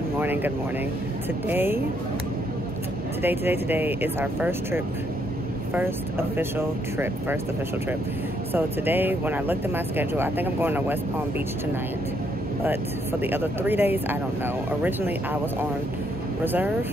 good morning, good morning. Today, today, today, today is our first trip, first official trip, first official trip. So today, when I looked at my schedule, I think I'm going to West Palm Beach tonight. But for the other three days, I don't know. Originally, I was on reserve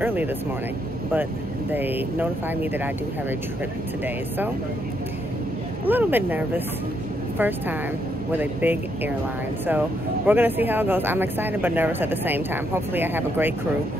early this morning, but they notified me that I do have a trip today. So, a little bit nervous. First time with a big airline. So we're gonna see how it goes. I'm excited but nervous at the same time. Hopefully I have a great crew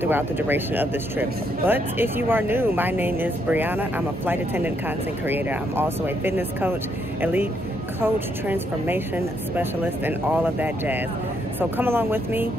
throughout the duration of this trip. But if you are new, my name is Brianna. I'm a flight attendant content creator. I'm also a fitness coach, elite coach, transformation specialist, and all of that jazz. So come along with me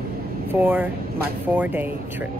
for my four day trip.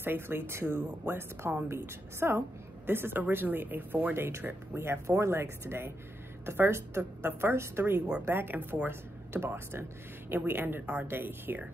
Safely to West Palm Beach. So this is originally a four day trip. We have four legs today. The first, th the first three were back and forth to Boston and we ended our day here.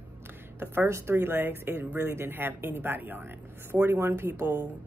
The first three legs, it really didn't have anybody on it. 41 people,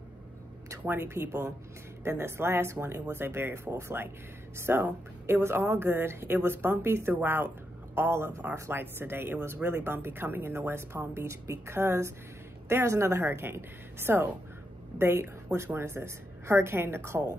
20 people. Then this last one, it was a very full flight. So it was all good. It was bumpy throughout all of our flights today. It was really bumpy coming into West Palm Beach because there's another hurricane. So they, which one is this? Hurricane Nicole.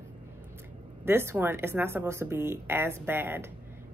This one is not supposed to be as bad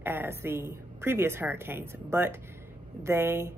as the previous hurricanes, but they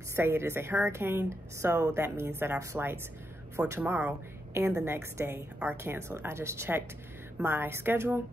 say it is a hurricane. So that means that our flights for tomorrow and the next day are canceled. I just checked my schedule.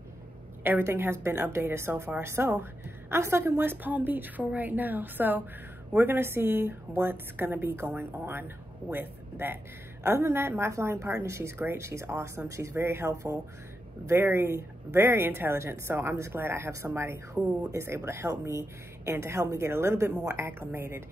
Everything has been updated so far. So I'm stuck in West Palm Beach for right now. So we're gonna see what's gonna be going on with that. Other than that, my flying partner, she's great. She's awesome. She's very helpful, very, very intelligent. So I'm just glad I have somebody who is able to help me and to help me get a little bit more acclimated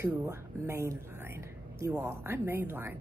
to mainline. You all, I'm mainline.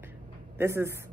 This is,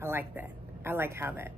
I like that. I like how that,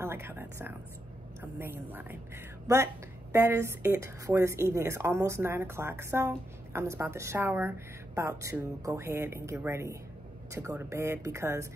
I like how that sounds. A mainline. But that is it for this evening. It's almost nine o'clock, so I'm just about to shower, about to go ahead and get ready to go to bed because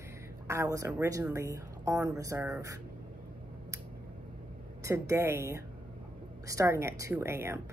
I was originally on reserve today, starting at 2 a.m.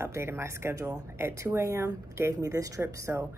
Updated my schedule at 2 a.m. Gave me this trip, so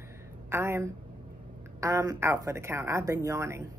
I'm I'm out for the count. I've been yawning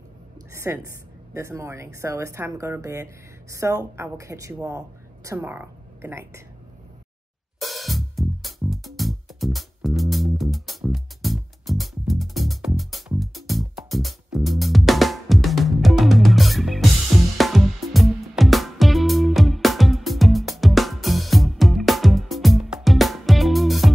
since this morning, so it's time to go to bed. So I will catch you all tomorrow. Good night.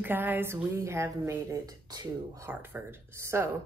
Guys, we have made it to Hartford. So,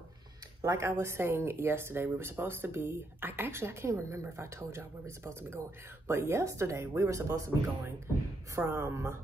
like I was saying yesterday, we were supposed to be, I actually, I can't remember if I told y'all where we were supposed to be going, but yesterday we were supposed to be going from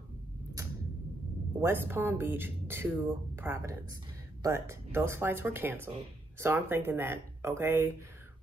West Palm Beach to Providence, but those flights were canceled. So I'm thinking that, okay,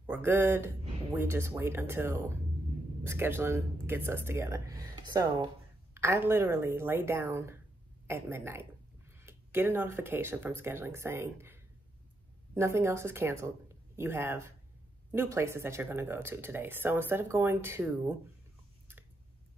we're good. We just wait until scheduling gets us together. So I literally lay down at midnight, get a notification from scheduling saying nothing else is canceled. You have new places that you're going to go to today. So instead of going to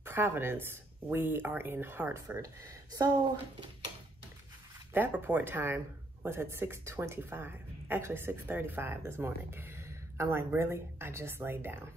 Providence, we are in Hartford. So that report time was at 6.25, actually 6.35 this morning. I'm like, really? I just laid down.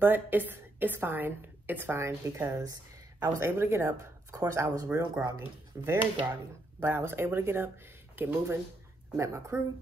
But it's, it's fine. It's fine because I was able to get up. Course, I was real groggy, very groggy, but I was able to get up, get moving, met my crew,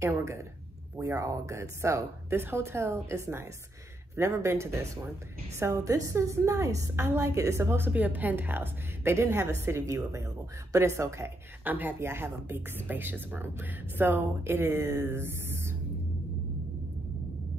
and we're good. We are all good. So this hotel is nice. I've never been to this one. So this is nice. I like it. It's supposed to be a penthouse. They didn't have a city view available, but it's okay. I'm happy I have a big spacious room. So it is,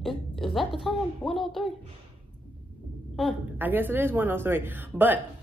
is, is that the time? 103? Huh, I guess it is 103. But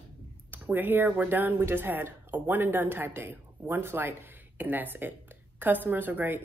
we're here, we're done. We just had a one and done type day, one flight, and that's it. Customers are great.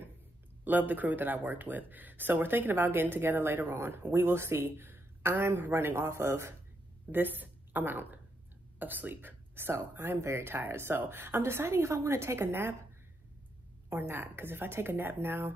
Love the crew that I worked with. So we're thinking about getting together later on. We will see. I'm running off of this amount of sleep. So I'm very tired. So I'm deciding if I want to take a nap or not. Because if I take a nap now,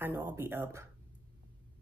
I know I'll be up.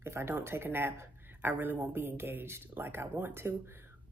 If I don't take a nap, I really won't be engaged like I want to.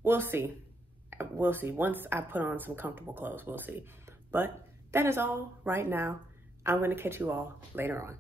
We'll see. We'll see. Once I put on some comfortable clothes, we'll see. But that is all right now. I'm going to catch you all later on.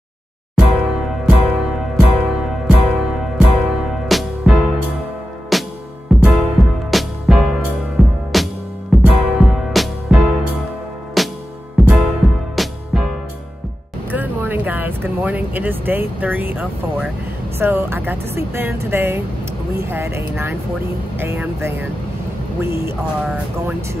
Day three of four. So I got to sleep in today. We had a 9.40 a.m. van. We are going to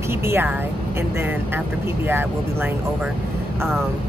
PBI and then after PBI we'll be laying over. Um,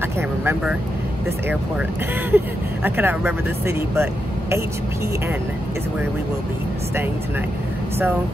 I can't remember this airport. I cannot remember the city, but HPN is where we will be staying tonight. So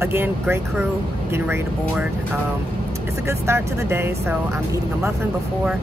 again, great crew, getting ready to board. Um, it's a good start to the day, so I'm eating a muffin before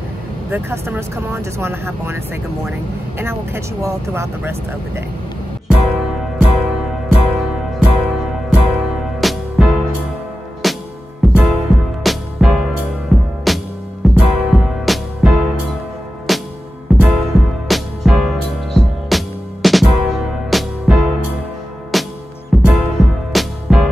the customers come on, just want to hop on and say good morning. And I will catch you all throughout the rest of the day.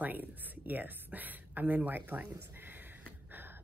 Plains. Yes, I'm in White Plains.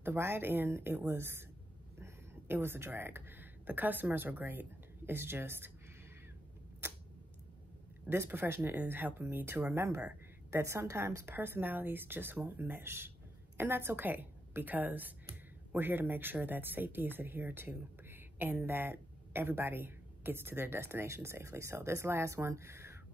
The ride in, it was, it was a drag. The customers were great. It's just, this profession is helping me to remember that sometimes personalities just won't mesh. And that's okay because we're here to make sure that safety is adhered to and that everybody gets to their destination safely. So this last one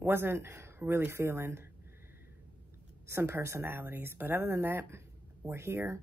wasn't really feeling some personalities. But other than that, we're here.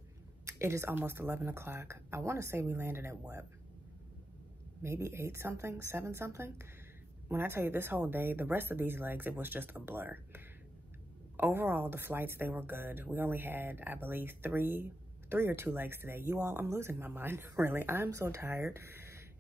It is almost 11 o'clock. I want to say we landed at what? Maybe 8 something, 7 something? When I tell you this whole day, the rest of these legs, it was just a blur. Overall, the flights, they were good. We only had, I believe, three, three or two legs today. You all, I'm losing my mind, really. I'm so tired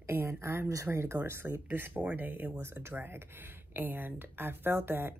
and I'm just ready to go to sleep. This four day, it was a drag. And I felt that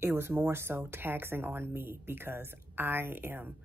it was more so taxing on me because I am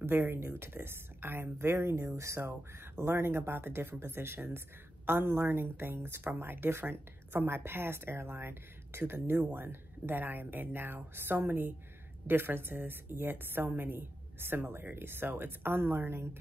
very new to this. I am very new, so learning about the different positions, unlearning things from my different, from my past airline to the new one that I am in now. So many differences, yet so many similarities. So it's unlearning,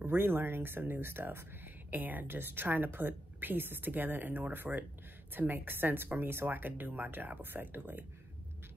relearning some new stuff and just trying to put pieces together in order for it to make sense for me so I could do my job effectively.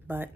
But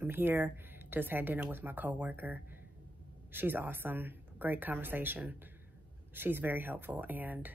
I'm here, just had dinner with my coworker. She's awesome, great conversation. She's very helpful and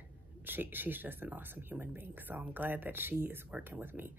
she, she's just an awesome human being. So I'm glad that she is working with me.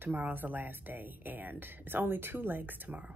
Tomorrow's the last day and it's only two legs tomorrow.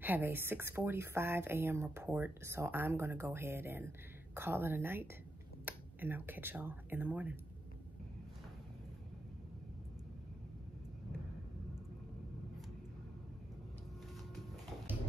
Have a 6.45 a.m. report, so I'm gonna go ahead and call it a night and I'll catch y'all in the morning.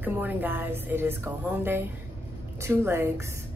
Good morning, guys. It is go home day. Two legs,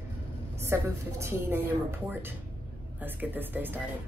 7.15 a.m. report. Let's get this day started.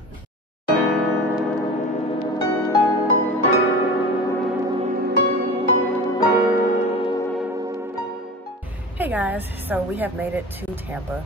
Hey guys, so we have made it to Tampa.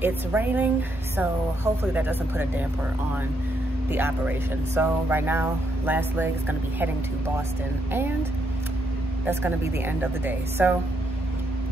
It's raining, so hopefully that doesn't put a damper on the operation. So right now, last leg is gonna be heading to Boston and that's gonna be the end of the day. So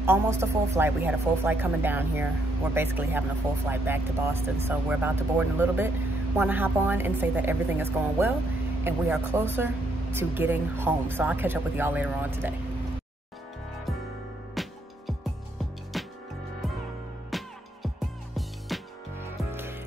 almost a full flight. We had a full flight coming down here. We're basically having a full flight back to Boston. So we're about to board in a little bit. Wanna hop on and say that everything is going well and we are closer to getting home. So I'll catch up with y'all later on today.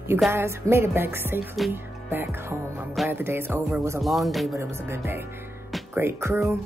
You guys made it back safely back home. I'm glad the day is over. It was a long day, but it was a good day. Great crew,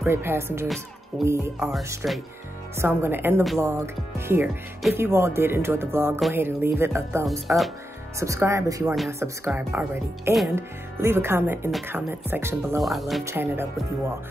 great passengers, we are straight. So I'm gonna end the vlog here. If you all did enjoy the vlog, go ahead and leave it a thumbs up. Subscribe if you are not subscribed already. And leave a comment in the comment section below. I love chatting it up with you all.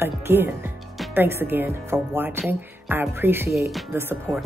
Again, thanks again for watching. I appreciate the support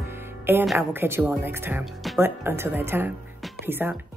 and I will catch you all next time. But until that time, peace out.